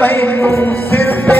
vai consertar.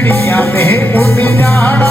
चिड़िया में उड़ जाड़ा।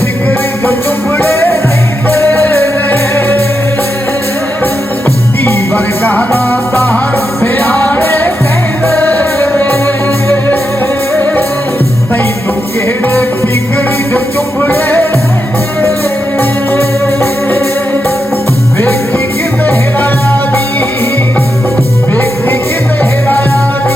शिखर कचुपड़े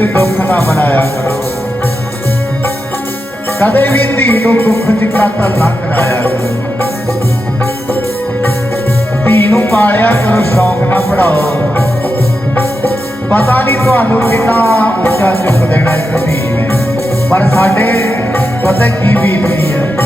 ਵਿੱਚ ਦੁੱਖ ਨਾ ਬਣਾਇਆ ਕਰੋ। ਕਦੇ ਵੀ ਧੀ ਨੂੰ ਦੁੱਖ ਚ ਕਾਤਲ ਨਾ ਕਰਾਇਆ ਕਰੋ। ਧੀ ਨੂੰ ਪਾਲਿਆ ਕਰੋ, ਸ਼ੌਕ ਨਾ ਪੜਾਓ ਪਤਾ ਨਹੀਂ ਤੁਹਾਨੂੰ ਕਿੰਨਾ ਉੱਚਾ ਚੁੱਕ ਦੇਣਾ ਇੱਕ ਧੀ ਨੇ। ਪਰ ਸਾਡੇ ਪਤਾ ਕੀ ਬੀਤਦੀ ਹੈ?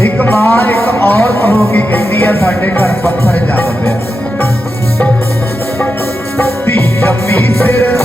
ਇੱਕ ਵਾਰ ਇੱਕ ਔਰਤ ਹੋ ਕੇ ਕਹਿੰਦੀ ਹੈ ਸਾਡੇ ਘਰ ਪੱਥਰ ਜੰਮ ਪਿਆ। ਧੀ ਜੰਮੀ ਸਿਰ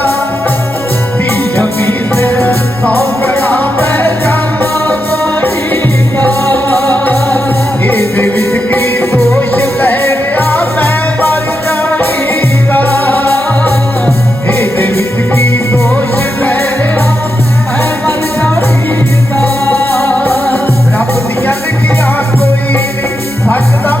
থাকতাম।